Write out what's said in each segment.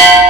you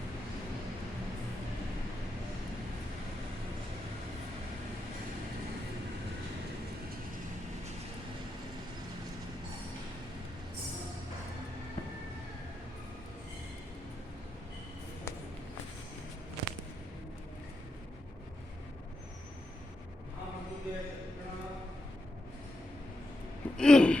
ಗುರುಗಳು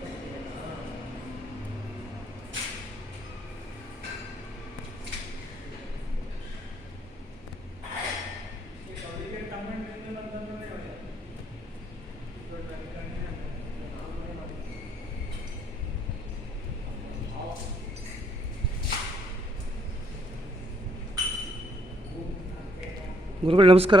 ನಮಸ್ಕಾರ.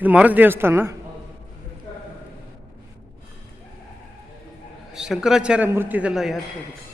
ಇದು ಮಾರುತಿ ದೇವಸ್ಥಾನ. ಶಂಕರಾಚಾರ್ಯ ಮೂರ್ತಿ ಇದೆಲ್ಲ ಯಾಕೆ ಹೋಗುತ್ತೆ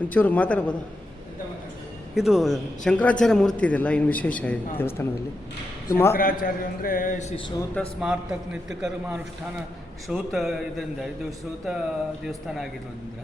ಒಂಚೂರು ಮಾತಾಡ್ಬೋದಾ? ಇದು ಶಂಕರಾಚಾರ್ಯ ಮೂರ್ತಿ ಇದೆಯಲ್ಲ ಏನು ವಿಶೇಷ ಇದೆ ದೇವಸ್ಥಾನದಲ್ಲಿ ಶಂಕರಾಚಾರ್ಯ ಅಂದರೆ ಶ್ರೀ ಶ್ರೌತ ಸ್ಮಾರ್ತಕ್ ನಿತ್ಯ ಕರ್ಮ ಅನುಷ್ಠಾನ ಶ್ರೌತ ಇದರಿಂದ ಇದು ಶ್ರೌತ ದೇವಸ್ಥಾನ ಆಗಿರೋದ್ರಿಂದ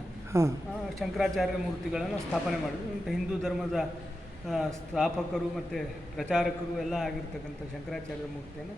ಶಂಕರಾಚಾರ್ಯ ಮೂರ್ತಿಗಳನ್ನು ಸ್ಥಾಪನೆ ಮಾಡಿದ್ರು. ಇಂಥ ಹಿಂದೂ ಧರ್ಮದ ಸ್ಥಾಪಕರು ಮತ್ತು ಪ್ರಚಾರಕರು ಎಲ್ಲ ಆಗಿರ್ತಕ್ಕಂಥ ಶಂಕರಾಚಾರ್ಯ ಮೂರ್ತಿಯನ್ನು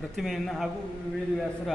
ಪ್ರತಿಮೆಯನ್ನು ಹಾಗೂ ವೇದವ್ಯಾಸರ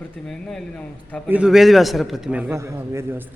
ಪ್ರತಿಮೆಯನ್ನು ಇಲ್ಲಿ ನಾವು ಸ್ಥಾಪನೆ ಇದು ವೇದವ್ಯಾಸರ ಪ್ರತಿಮೆ ಅಲ್ವಾ? ವೇದವ್ಯಾಸರ.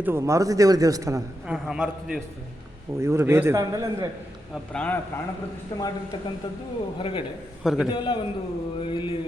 ಇದು ಮಾರುತಿ ದೇವರ ದೇವಸ್ಥಾನ? ಹಾಂ ಹಾಂ ಮಾರುತಿ ದೇವಸ್ಥಾನ. ಓ ಇವರು ವೇದ ದೇವಸ್ಥಾನದಲ್ಲಿ ಅಂದರೆ ಪ್ರಾಣ ಪ್ರಾಣ ಪ್ರತಿಷ್ಠೆ ಮಾಡಿರ್ತಕ್ಕಂಥದ್ದು ಹೊರಗಡೆ. ಹೊರಗಡೆ. ಇದೆಲ್ಲ ಒಂದು ಇಲ್ಲಿ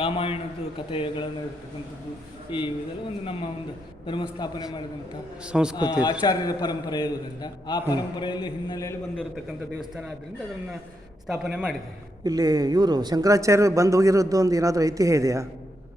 ರಾಮಾಯಣದ ಕಥೆಗಳನ್ನು ಇರ್ತಕ್ಕಂಥದ್ದು ಈ ಇದೆಲ್ಲ ಒಂದು ನಮ್ಮ ಒಂದು ಧರ್ಮ ಸ್ಥಾಪನೆ ಮಾಡಿದಂಥ ಸಂಸ್ಕೃತಿ. ಆಚಾರ್ಯರ ಪರಂಪರೆ ಇರುವುದರಿಂದ ಆ ಪರಂಪರೆಯಲ್ಲಿ ಹಿನ್ನೆಲೆಯಲ್ಲಿ ಬಂದಿರತಕ್ಕಂಥ ದೇವಸ್ಥಾನ ಆದ್ದರಿಂದ ಅದನ್ನು ಸ್ಥಾಪನೆ ಮಾಡಿದೆ. ಇಲ್ಲಿ ಇವರು ಶಂಕರಾಚಾರ್ಯ ಬಂದು ಹೋಗಿರೋದು ಒಂದು ಏನಾದರೂ ಐತಿಹ್ಯ ಇದೆಯಾ?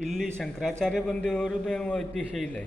ಇಲ್ಲಿ ಶಂಕರಾಚಾರ್ಯ ಬಂದಿರೋದು ಐತಿಹ್ಯ ಇಲ್ಲ.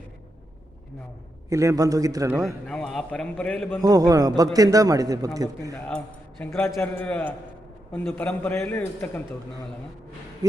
ಇಲ್ಲೇನು ಬಂದು ಹೋಗಿದ್ರಲ್ವ? ನಾವು ಆ ಪರಂಪರೆಯಲ್ಲಿ ಬಂದು ಓಹೋ ಭಕ್ತಿಯಿಂದ ಮಾಡಿದ್ದೀವಿ ಭಕ್ತಿ. ಭಕ್ತಿಯಿಂದ. ಶಂಕರಾಚಾರ್ಯರ ಒಂದು ಪರಂಪರೆಯಲ್ಲಿ ಇರ್ತಕ್ಕಂಥವ್ರು ನಾವೆಲ್ಲ.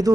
ಇದು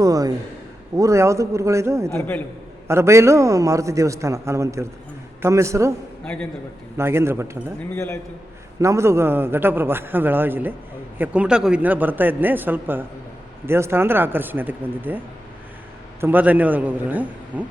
ಊರು ಯಾವುದು ಊರುಗಳು ಇದು ಅರಬೇಲು. ಅರಬೈಲು ಮಾರುತಿ ದೇವಸ್ಥಾನ ಹನುಮಂತಿಯವ್ರದ್ದು ತಮ್ಮ ಹೆಸರು? ನಾಗೇಂದ್ರ ಭಟ್ ನಾಗೇಂದ್ರ ಭಟ್ ಅಂತ ನಿಮಗೆಲ್ಲಾಯಿತು? ನಮ್ಮದು ಘಟಪ್ರಭಾ ಬೆಳಗಾವಿ ಜಿಲ್ಲೆ. ಈಗ ಕುಮಟಕ್ಕೆ ಹೋಗಿದ್ನಲ್ಲ ಬರ್ತಾ ಇದ್ನೆ ಸ್ವಲ್ಪ ದೇವಸ್ಥಾನ ಅಂದರೆ ಆಕರ್ಷಣೆ ಅದಕ್ಕೆ ಬಂದಿದ್ದೆ. ತುಂಬ ಧನ್ಯವಾದಗಳು ಹ್ಞೂ ಹ್ಞೂ